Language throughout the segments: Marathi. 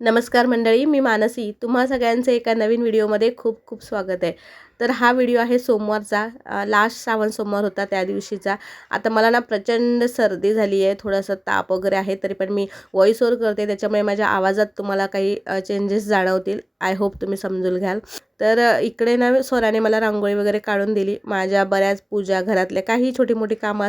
नमस्कार मंडळी मी मानसी. तुम्हा सगळ्यांचं एका नवीन व्हिडिओमध्ये खूप खूप स्वागत आहे. तर हा व्हिडिओ आहे सोमवारचा. लास्ट श्रावण सोमवार होता त्या दिवशीचा. आता मला ना प्रचंड सर्दी झाली आहे थोडासा ताप वगैरे आहे तरी पण मी व्हॉईस ओवर करते. त्याच्यामुळे माझ्या आवाजात तुम्हाला काही चेंजेस जाणवतील. आय होप तुम्ही समजून घ्याल. तर इकडे ना स्वराने मला रांगोळी वगैरे काढून दिली. माझ्या बऱ्याच पूजा घरातल्या काही छोटी मोठी कामं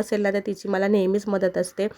असेल ना तर तिची मला नेहमीच मदत असते.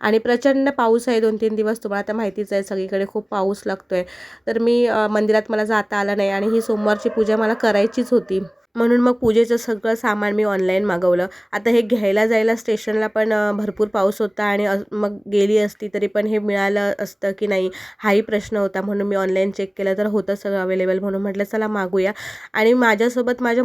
आणि प्रचंड पाऊस आहे. दोन तीन दिवस तुम्हाला आता माहितीच आहे सगळीकडे खूप पाऊस लागतो आहे तर मी मंदिरात मला जाता आलं नाही आणि ही सोमवारची पूजा मला करायचीच होती. म्हणून मग पूजेचं सगळं सामान मी ऑनलाईन मागवलं. आता हे घ्यायला जायला स्टेशनला पण भरपूर पाऊस होता आणि मग गेली असती तरी पण हे मिळालं असतं की नाही हाही प्रश्न होता. म्हणून मी ऑनलाईन चेक केलं तर होतं सगळं अवेलेबल म्हणून म्हटलं चला मागूया. आणि माझ्यासोबत माझ्या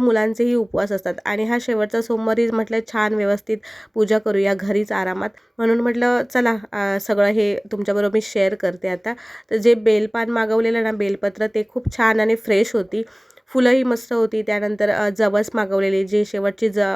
मुलांचेही उपवास असतात. आणि हा शेवटचा सोमवारी म्हटलं छान व्यवस्थित पूजा करूया घरीच आरामात. म्हणून म्हटलं चला सगळं हे तुमच्याबरोबर मी शेअर करते आता. तर जे बेलपान मागवलेलं ना बेलपत्र ते खूप छान आणि फ्रेश होती. फुलंही मस्त होती. त्यानंतर जवस मागवलेली जी शेवटची ज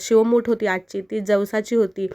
शिवमूठ होती आजची ती जवसाची होती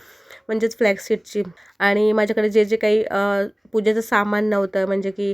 म्हणजेच फ्लॅक्सीडची आणि माझ्याकडे जे जे काही पूजेचं सामान नव्हतं. म्हणजे की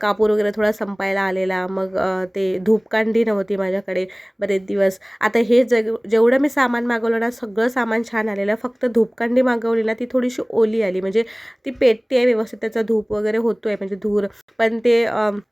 कापूर वगैरे थोडा संपायला आलेला. मग ते धूपकांडी नव्हती माझ्याकडे बरेच दिवस. आता हे जग जेवढं मी सामान मागवलं ना सगळं सामान छान आलेलं. फक्त धूपकांडी मागवली ना ती थोडीशी ओली आली. म्हणजे ती पेटते आहे व्यवस्थित. त्याचा धूप वगैरे होतोय म्हणजे धूर. पण ते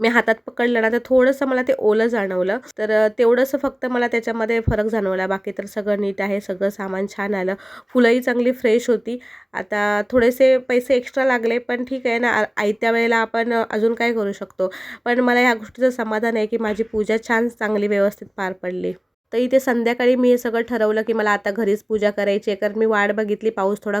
मी हातात पकडलं ना तर थोडंसं मला ते ओलं जाणवलं. तर तेवढंसं फक्त मला त्याच्यामध्ये फरक जाणवला. बाकी तर सगळं नीट आहे सगळं सामान छान आलं. फुलंही चांगली फ्रेश होती. आता थोडेसे पैसे एक्स्ट्रा लागले पण ठीक आहे ना आयत्या वेळेला आपण अजून काय करू शकतो. पण मला ह्या गोष्टीचं समाधान आहे की माझी पूजा छान चांगली व्यवस्थित पार पडली. तर इथे संध्याकाळी मी हे सगळं ठरवलं की मला आता घरीच पूजा करायची आहे. कारण मी वाट बघितली पाऊस थोडा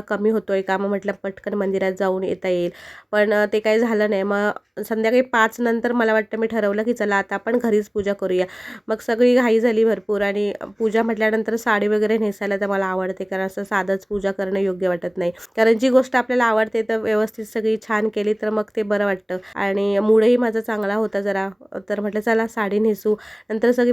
कमी होतो आहे का? मग म्हटलं पटकन मंदिरात जाऊन येता येईल. पण ते काही झालं नाही. मग संध्याकाळी पाच नंतर मला वाटतं मी ठरवलं की चला आता आपण घरीच पूजा करूया. मग सगळी घाई झाली भरपूर आणि पूजा म्हटल्यानंतर साडी वगैरे नेसायला तर मला आवडते कारण असं साधंच पूजा करणं योग्य वाटत नाही. कारण जी गोष्ट आपल्याला आवडते तर व्यवस्थित सगळी छान केली तर मग ते बरं वाटतं. आणि मूडही माझा चांगला होता जरा. तर म्हटलं चला साडी नेसू. नंतर सगळी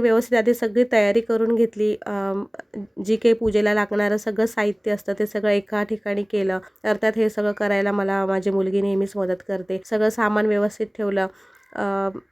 व्यवस्थित आधी सगळी तयारी करून घेतली. जी काही पूजेला लागणारं सगळं साहित्य असतं ते सगळं एका ठिकाणी केलं. अर्थात हे सगळं करायला मला माझी मुलगी नेहमीच मदत करते. सगळं सामान व्यवस्थित व्यवस्थित ठेवलं.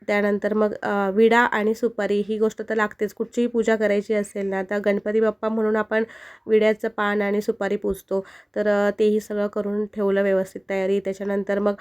त्यानंतर मग विडा आणि सुपारी ही गोष्ट तर लागतेच. कुठचीही पूजा करायची असेल ना तर गणपती बाप्पा म्हणून आपण विड्याचं पान आणि सुपारी पुजतो. तर तेही सगळं करून ठेवलं व्यवस्थित तयारी. त्याच्यानंतर मग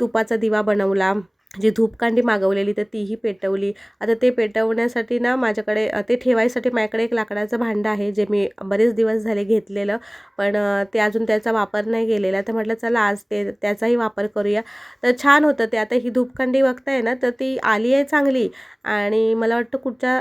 तुपाचा दिवा बनवला. जी धूपकांडी मागवलेली तर तीही पेटवली. आता ते पेटवण्यासाठी ना माझ्याकडे ते ठेवायसाठी माझ्याकडे एक लाकडाचं भांडं आहे जे मी बरेच दिवस झाले घेतलेलं. पण ते अजून त्याचा वापर नाही केलेला. तर म्हटलं चला आज ते त्याचाही वापर करूया. तर छान होतं ते. आता ही धूपकांडी बघताय ना तर ती आली आहे चांगली. आणि मला वाटतं कुठच्या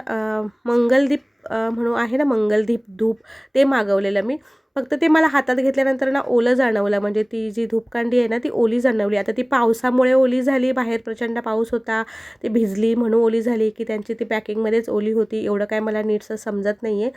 मंगलदीप म्हणून आहे ना मंगलदीप धूप ते मागवलेलं मी. फक्त ते मला हातात घेतल्यानंतर ना ओलं जाणवलं. म्हणजे ती जी धूपकांडी आहे ना ती ओली जाणवली. आता ती पावसामुळे ओली झाली बाहेर प्रचंड पाऊस होता. ती भिजली म्हणून ओली झाली की त्यांची ती पॅकिंगमध्येच ओली होती. एवढं काय मला नीटसं समजत नाही आहे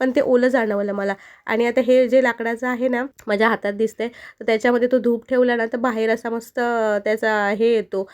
पण ते ओलं जाणवलं मला. आणि आता हे जे लाकडाचं आहे ना माझ्या हातात दिसतंय तर त्याच्यामध्ये तो धूप ठेवला ना तर बाहेर असा मस्त त्याचा हे येतो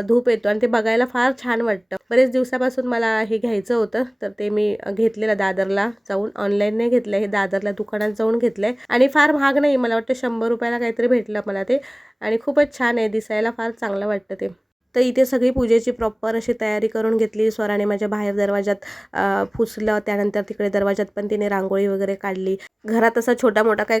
धूप येतो. आणि ते बघायला फार छान वाटतं. बरेच दिवसापासून मला हे घ्यायचं होतं तर ते मी घेतलेलं दादरला जाऊन. ऑनलाईन नाही घेतलं हे दादरला दुकानात जाऊन घेतलंय. आणि फार महाग नाही मला वाटतं शंभर रुपयाला काहीतरी भेटलं मला ते. आणि खूपच छान आहे दिसायला फार चांगलं वाटतं ते. तर इथे सगळी पूजेची प्रॉपर अशी तयारी करून घेतली. स्वराने माझ्या बाहेर दरवाजात फुसलं त्यानंतर तिकडे दरवाजात पण तिने रांगोळी वगैरे काढली. घरात असा छोटा मोठा काही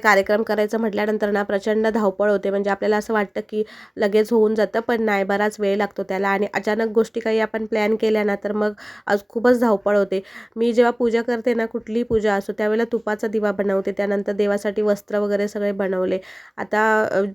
कार्यक्रम करायचा म्हटल्यानंतर ना प्रचंड धावपळ होते. म्हणजे आपल्याला असं वाटतं की लगेच होऊन जातं पण नाही. बराच वेळ लागतो त्याला. आणि अचानक गोष्टी काही आपण प्लॅन केल्या ना तर मग आज खूपच धावपळ होते. मी जेव्हा पूजा करते ना कुठलीही पूजा असो त्यावेळेला तुपाचा दिवा बनवते. त्यानंतर देवासाठी वस्त्र वगैरे सगळे बनवले. आता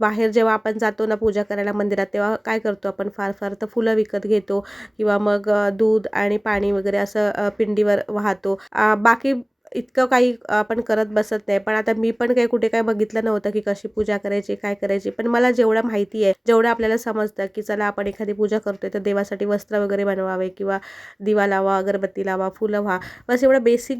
बाहेर जेव्हा आपण जातो ना पूजा करायला मंदिरात तेव्हा काय करतो आपण? फार फार तर फुलं विकत घेतो किंवा मग दूध आणि पाणी वगैरे असं पिंडीवर वाहतो. बाकी इतकं काही आपण करत बसत नाही. पण आता मी पण काही कुठे काय बघितलं नव्हतं की कशी पूजा करायची काय करायची. पण मला जेवढं माहिती आहे जेवढं आपल्याला समजतं की चला आपण एखादी पूजा करतोय तर देवासाठी वस्त्र वगैरे बनवावे किंवा दिवा लावा अगरबत्ती लावा फुलं व्हा. बस एवढं बेसिक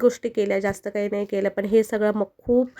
गोष्टी केल्या जास्त काही नाही केलं. पण हे सगळं मग खूप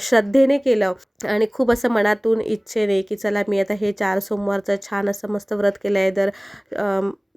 श्रद्धेने केलं. आणि खूप असं मनातून इच्छेने की चला मी आता हे चार सोमवारचं छान असं मस्त व्रत केलं आहे तर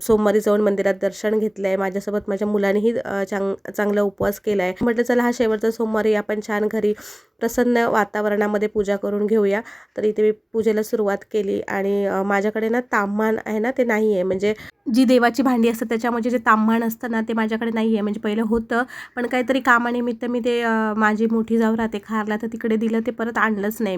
सोमवारी जाऊन मंदिरात दर्शन घेतलं आहे माझ्यासोबत माझ्या मुलानेही चांग चांगला उपवास केला आहे म्हटलं चला हा शेवटचा सोमवारी आपण छान घरी प्रसन्न वातावरणामध्ये पूजा करून घेऊया. तर इथे मी पूजेला सुरुवात केली आणि माझ्याकडे ना ताम्हाण आहे ना ते नाही आहे म्हणजे जी देवाची भांडी असतात त्याच्यामध्ये जे ताम्हाण असतं ना ते माझ्याकडे नाही आहे म्हणजे पहिलं होतं पण काहीतरी कामानिमित्त मी ते माझी मोठी जाऊ राहते खारला तर तिकडे दिलं ते परत आणलंच नाही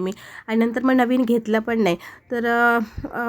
मी. आणि नंतर मग नवीन घेतलं पण नाही. तर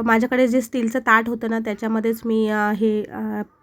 माझ्याकडे जे स्टीलचं ताट होतं ना त्याच्यामध्येच मी हे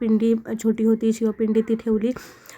पिंडी छोटी होती शिवपिंडी ती ठेवली.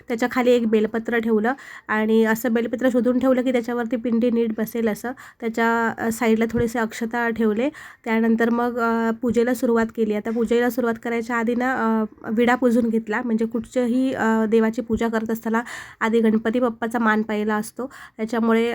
त्याच्याखाली एक बेलपत्र ठेवलं आणि असं बेलपत्र शोधून ठेवलं की त्याच्यावरती पिंडी नीट बसेल असं. त्याच्या साईडला थोडेसे अक्षता ठेवले. त्यानंतर मग पूजेला सुरुवात केली. आता पूजेला सुरुवात करायच्या आधी ना विडा पुजून घेतला. म्हणजे कुठच्याही देवाची पूजा करत असताना आधी गणपती बाप्पाचा मान पाहिला असतो. त्याच्यामुळे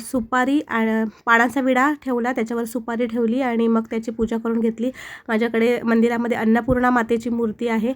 सुपारी आणि पानाचा विडा ठेवला त्याच्यावर सुपारी ठेवली आणि मग त्याची पूजा करून घेतली. माझ्याकडे मंदिरामध्ये अन्नपूर्णा मातेची मूर्ती आहे.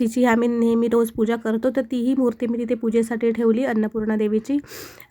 तिची आम्ही नेहमी रोज पूजा करतो. तर तीही मूर्ती मी तिथे पूजेसाठी ठेवली अन्नपूर्णा देवीची.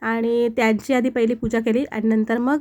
आणि त्यांची आधी पहिली पूजा केली आणि नंतर मग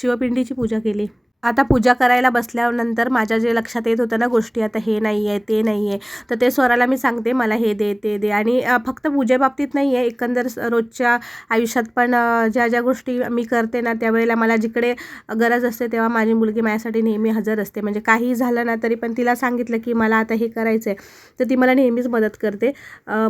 शिवपिंडीची पूजा केली. आता पूजा करायला बसल्यानंतर माझ्या जे लक्षात येत होतं ना गोष्टी आता हे नाही आहे ते नाही आहे तर ते स्वराला मी सांगते मला हे दे ते दे. आणि फक्त पूजेबाबतीत नाही आहे एकंदर स- रोजच्या आयुष्यात पण ज्या ज्या गोष्टी मी करते ना त्यावेळेला मला जिकडे गरज असते तेव्हा माझी मुलगी माझ्यासाठी नेहमी हजर असते. म्हणजे काही झालं ना तरी पण तिला सांगितलं की मला आता हे करायचं आहे तर ती मला नेहमीच मदत करते.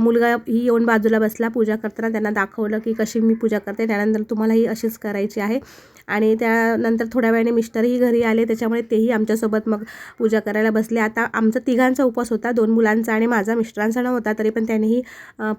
मुलगा ही येऊन बाजूला बसला पूजा करताना त्यांना दाखवलं की कशी मी पूजा करते त्यानंतर तुम्हालाही अशीच करायची आहे. आणि त्यानंतर थोड्या वेळाने मिस्टरही घरी आले त्याच्यामुळे तेही आमच्यासोबत मग पूजा करायला बसले. आता आमचा तिघांचा उपवास होता दोन मुलांचा आणि माझा मिस्टरांचा नव्हता तरी पण त्यांनीही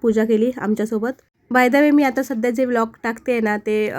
पूजा केली आमच्यासोबत. बाय द वे मी आता सध्या जे व्लॉग टाकते ना ते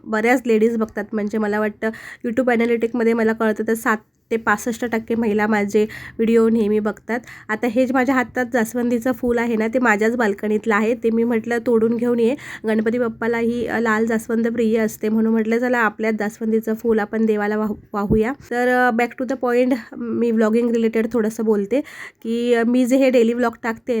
बऱ्याच लेडीज बघतात. म्हणजे मला वाटतं यूट्यूब ॲनालिटिकमध्ये मला कळतं तर सात ते पासष्ट टक्के महिला माझे व्हिडिओ नेहमी बघतात. आता हे जे माझ्या हातात जास्वंदीचं फूल आहे ना ते माझ्याच बाल्कनीतलं आहे. ते मी म्हटलं तोडून घेऊन ये. गणपती बाप्पाला ही लाल जास्वंद प्रिय असते. म्हणून म्हटलं चला आपल्याच जास्वंदीचं फूल आपण देवाला वाहू वाहूया. तर बॅक टू द पॉईंट मी व्लॉगिंग रिलेटेड थोडंसं बोलते की मी जे हे डेली व्लॉग टाकते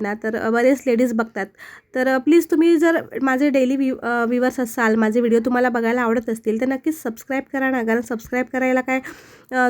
ना तर बरेच लेडीज बघतात. तर प्लीज तुम्ही जर माझे डेली व्ह्यू व्ह्युअर्स असाल माझे व्हिडिओ तुम्हाला बघायला आवडत असतील तर नक्कीच सबस्क्राईब करा ना. कारण सबस्क्राईब करायला काय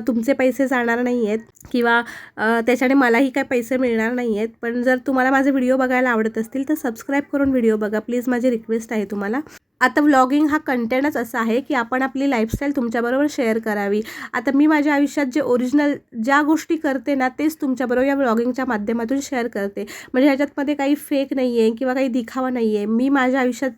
तुमचे पैसे पैसे जाणार नाही आहेत किंवा त्याच्याने मलाही काय पैसे मिळणार नाही आहेत पण जर तुम्हाला माझे व्हिडिओ बघायला आवडत असतील तर सबस्क्राईब करून व्हिडिओ बघा. प्लीज माझी रिक्वेस्ट आहे तुम्हाला. आता व्लॉगिंग हा कंटेंटच असा आहे की आपण आपली लाईफस्टाईल तुमच्याबरोबर शेअर करावी. आता मी माझ्या आयुष्यात जे ओरिजिनल ज्या गोष्टी करते ना तेच तुमच्याबरोबर या व्लॉगिंगच्या माध्यमातून शेअर करते. म्हणजे ह्याच्यातमध्ये काही फेक नाही आहे किंवा काही दिखावा नाही आहे मी माझ्या आयुष्यात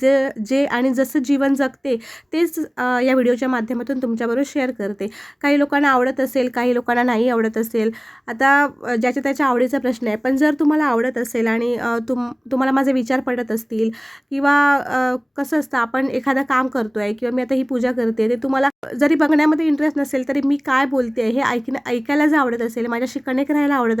जे जे आणि जसं जीवन जगते तेच या व्हिडिओच्या माध्यमातून तुमच्याबरोबर शेअर करते. काही लोकांना आवडत असेल काही लोकांना नाही आवडत असेल. आता ज्याच्या त्याच्या आवडीचा प्रश्न आहे. पण जर तुम्हाला आवडत असेल आणि तुम तुम्हाला माझे विचार पडत असतील किंवा कसं असतं आपण एखादं काम करतो आहे किंवा मी आता ही पूजा करते ते तुम्हाला जरी बघण्यामध्ये इंटरेस्ट नसेल तरी मी काय बोलते हे ऐकण्या ऐकायला जर आवडत असेल माझ्याशी कनेक्ट राहायला आवडत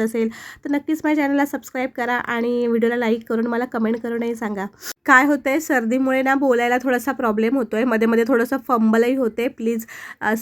असेल तर नक्कीच माझ्या चॅनलला सबस्क्राईब करा आणि व्हिडिओला लाईक करून मला कमेंट करूनही सांगा. काय होतं आहे सर्दीमुळे ना बोलायला थोडासा प्रॉब्लेम होतो आहे मध्ये मध्ये थोडंसं फंबलही होते. प्लीज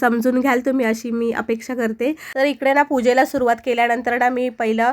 समजून घ्याल तुम्ही अशी मी अपेक्षा करते. तर इकडे ना पूजेला सुरुवात केल्यानंतर ना मी पहिलं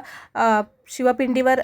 शिवपिंडीवर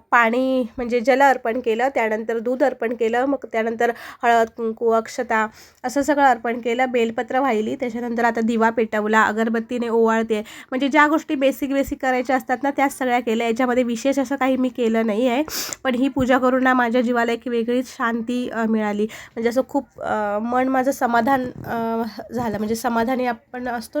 पाणी म्हणजे जल अर्पण केलं. त्यानंतर दूध अर्पण केलं. मग त्यानंतर हळद कुंकू अक्षता असं सगळं अर्पण केलं. बेलपत्र वाहिली त्याच्यानंतर आता दिवा पेटवला अगरबत्तीने ओवाळते. म्हणजे ज्या गोष्टी बेसिक बेसिक करायच्या असतात ना त्याच सगळ्या केल्या. याच्यामध्ये विशेष असं काही मी केलं नाही आहे पण ही पूजा करून ना माझ्या जीवाला एक वेगळीच शांती मिळाली. म्हणजे असं खूप मन माझं समाधान झालं. म्हणजे समाधानी आपण असतो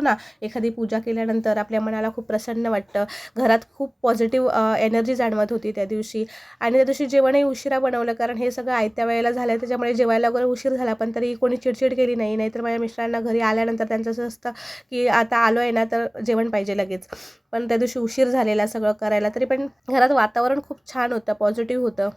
ना एखादी पूजा केल्यानंतर आपल्या मनाला खूप प्रसन्न वाटतं. घरात खूप पॉझिटिव्ह एनर्जी जाणवत होती त्या दिवशी. आणि त्या दिवशी जेवणही उशिरा बनवलं कारण हे सगळं आयत्या वेळेला झालं. त्याच्यामुळे जेवायला वगैरे उशीर झाला पण तरी कोणी चिडचिड केली नाही. नाहीतर माझ्या मिस्टरांना घरी आल्यानंतर त्यांचं असं असतं की आता आलो आहे ना तर जेवण पाहिजे लगेच. पण त्या दिवशी उशीर झालेला सगळं करायला. तरी पण घरात वातावरण खूप छान होतं पॉझिटिव्ह होतं.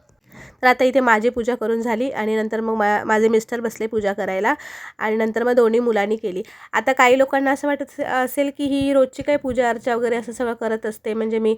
तर आता इथे माझी पूजा करून झाली आणि नंतर मग मा माझे मिस्टर बसले पूजा करायला आणि नंतर मग दोन्ही मुलांनी केली. आता काही लोकांना असं वाटत असेल की ही रोजची काही पूजा अर्चा वगैरे असं सगळं करत असते. म्हणजे मी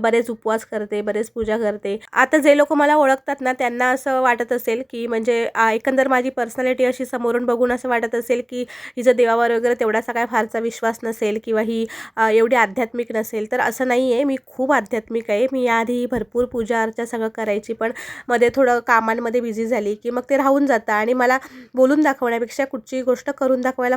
बरेच उपवास करते बरेच पूजा करते. आता जे लोक मला ओळखतात ना त्यांना असं वाटत असेल की म्हणजे एकंदर माझी पर्सनॅलिटी अशी समोरून बघून असं वाटत असेल की हिचं देवावर वगैरे तेवढासा काय फारसा विश्वास नसेल किंवा ही एवढी आध्यात्मिक नसेल. तर असं नाही आहे मी खूप आध्यात्मिक आहे. मी याआधी भरपूर पूजा अर्चा सगळं करायची. पण मध्ये थोडं कामांमध्ये बिझी झाली की मग ते राहून जातं. आणि मला बोलून दाखवण्यापेक्षा कुठची गोष्ट करून दाखवायला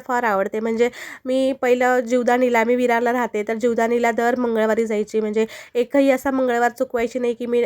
फार आवडते. म्हणजे मी पहिलं जीवदानीला मी विरारला राहते तर जीवदानीला दर मंगळवारी जायची. म्हणजे एकही असा मंगळवार चुकवायची नाही की मी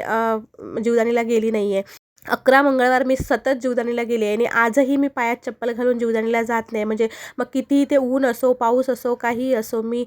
जीवदानीला गेली नाही आहे अकरा मंगळवार मी सतत जीवदानीला गेले आणि आजही मी पायात चप्पल घालून जीवदानीला जात नाही. म्हणजे मग कितीही ते ऊन असो पाऊस असो काही असो मी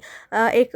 एक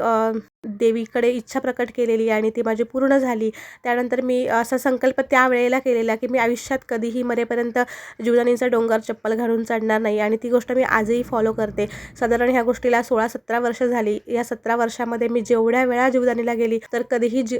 देवीकडे इच्छा प्रकट केलेली आणि ती माझी पूर्ण झाली. त्यानंतर मी असा संकल्प त्यावेळेला केलेला की मी आयुष्यात कधीही मरेपर्यंत जीवनानीचा डोंगर चप्पल घालून चढणार नाही आणि ती गोष्ट मी आजही फॉलो करते. साधारण ह्या गोष्टीला सोळा सतरा वर्ष झाली. या सतरा वर्षामध्ये मी जेवढ्या वेळा जीवदानीला गेली तर कधीही जी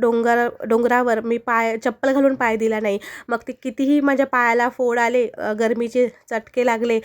डोंगर डोंगरावर मी पाय चप्पल घालून पाय दिला नाही. मग ते कितीही माझ्या पायाला फोड आले गरमीचे चटके लागले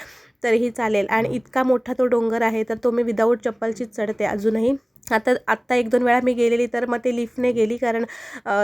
तरीही चालेल. आणि इतका मोठा तो डोंगर आहे तर तो मी विदाऊट चप्पलचीच चढते अजूनही. आता आत्ता एक दोन वेळा मी गेलेली तर मग ते लिफ्टने गेली कारण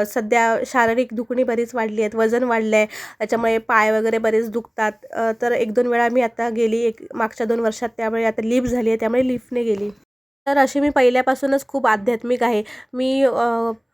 सध्या शारीरिक दुखणी बरीच वाढली आहेत वजन वाढलं आहे त्याच्यामुळे पाय वगैरे बरेच दुखतात. तर एक दोन वेळा मी आता गेली एक मागच्या दोन वर्षात त्यामुळे आता लिफ्ट झाली आहे त्यामुळे लिफ्टने गेली. तर अशी मी पहिल्यापासूनच खूप आध्यात्मिक आहे. मी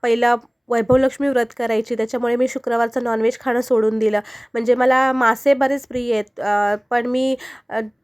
पहिला वैभवलक्ष्मी व्रत करायची. त्याच्यामुळे मी शुक्रवारचं नॉनव्हेज खाणं सोडून दिलं. म्हणजे मला मासे बरेच प्रिय आहेत. पण मी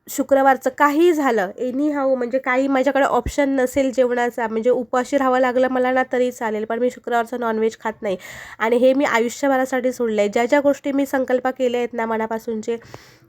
शुक्रवारचं काही झालं एनी हाऊ म्हणजे काही माझ्याकडे ऑप्शन नसेल जेवणाचा म्हणजे उपाशी राहावं लागलं मला ना तरी चालेल पण मी शुक्रवारचं नॉनव्हेज खात नाही. आणि हे मी आयुष्यभरासाठी सोडलं आहे ज्या ज्या गोष्टी मी संकल्प केल्या आहेत ना मनापासूनचे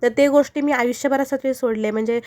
तर ते गोष्टी मी आयुष्यभरासाठी सोडले. म्हणजे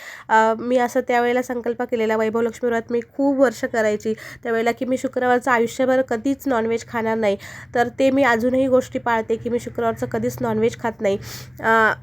मी असं त्यावेळेला संकल्प केलेला वैभवलक्ष्मी व्रत मी खूप वर्ष करायची. त्यावेळेला की मी शुक्रवारचं आयुष्यभर कधीच नॉनव्हेज खाणार नाही. तर ते मी अजूनही गोष्टी पाळते की मी शुक्रवारचं कधीच नॉनव्हेज खात नाही.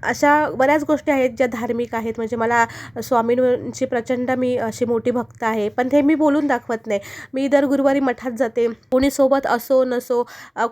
अशा बऱ्याच गोष्टी आहेत ज्या धार्मिक आहेत. म्हणजे मला स्वामींची प्रचंड मी अशी मोठी भक्त आहे. पण ते मी बोलून दाखवत नाही. मी दर गुरुवारी मठात जाते. कोणी सोबत असो नसो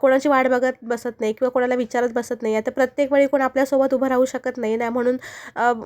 कोणाची वाट बघत बसत नाही किंवा कोणाला विचारत बसत नाही. आता प्रत्येक वेळी कोण आपल्यासोबत उभं राहू शकत नाही ना. म्हणून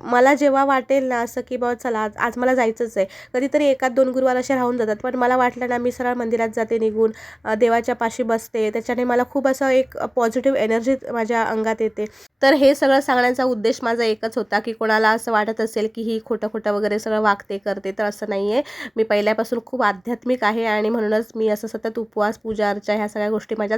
मला जेव्हा वाटेल ना असं की बाबा चला आज आज मला जायचंच आहे. कधीतरी एकात दोन गुरुवार असे राहून जातात. पण मला वाटलं ना मी सरळ मंदिरात जाते निघून देवाच्या पाशी बसते. त्याच्याने मला खूप असं एक पॉझिटिव्ह एनर्जी माझ्या अंगात येते. तर हे सगळं सांगण्याचा उद्देश माझा एकच होता की कोणाला असं वाटत असेल की ही खोटं खोटं वगैरे सगळं वागते करते तर असं नाही आहे मी पहिल्यापासून खूप आध्यात्मिक आहे आणि म्हणूनच मी असं सतत उपवास पूजा अर्चा ह्या सगळ्या गोष्टी माझ्या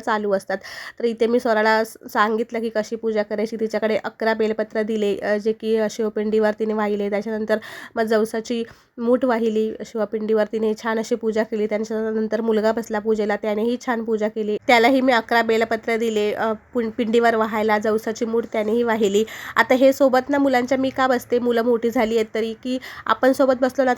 चालू असतात. तर इथे मी स्वराला सांगितलं की कशी पूजा करायची? तिच्याकडे अकरा बेलपत्र दिले. जे की शिवपिंडीवर तिने वाहिले त्याच्यानंतर मग जवसाची मूठ वाहिली. शिवपिंडीवर तिने छान अशी पूजा केली. त्याच्यानंतर मुलगा बसला पूजेला. त्यानेही छान पूजा केली. त्यालाही मी अकरा बेलपत्र दिले. पिंडीवर वाहायला जवसाची मूठ त्यानेही वाहिली. आता हे सोबत ना मुलांच्या मी का बसते? मुलं मोठी झाली आहेत तरी की आपण सोबत बसलो ना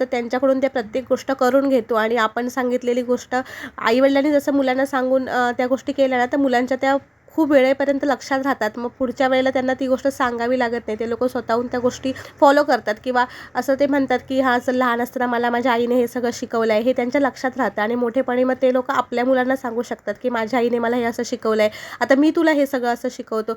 तर त्यांच्याकडून त्या प्रत्येक गोष्ट करून घेतो. आणि आपण सांगितलेली गोष्ट आईवडिलांनी जसं मुलांना सांगून त्या गोष्टी केल्या ना तर मुलांच्या त्या खूप वेळेपर्यंत लक्षात राहतात. मग पुढच्या वेळेला त्यांना ती गोष्ट सांगावी लागत नाही. ते लोक स्वतःहून त्या गोष्टी फॉलो करतात किंवा असं ते म्हणतात की हां असं लहान असताना मला माझ्या आईने हे सगळं शिकवलं आहे. हे त्यांच्या लक्षात राहतं आणि मोठेपणी मग ते लोक आपल्या मुलांना सांगू शकतात की माझ्या आईने मला हे असं शिकवलं आहे. आता मी तुला हे सगळं असं शिकवतो.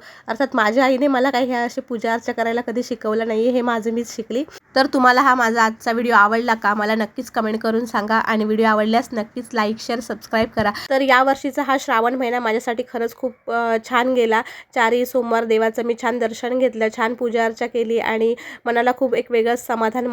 अर्थात माझ्या आईने मला काही ह्या अशी पूजा अर्चा करायला कधी शिकवलं नाही हे माझं मीच शिकली. तर तुम्हाला हा माझा आजचा व्हिडिओ आवडला का? मला नक्कीच कमेंट करून सांगा आणि व्हिडिओ आवडल्यास नक्कीच लाईक शेअर सबस्क्राईब करा. तर या वर्षीचा हा श्रावण महिना माझ्यासाठी खरंच खूप छान गेला. चारही सोमवार देवाचं मी छान दर्शन घेतलं छान पूजा अर्चा केली आणि मनाला खूप एक वेगळंच समाधान मला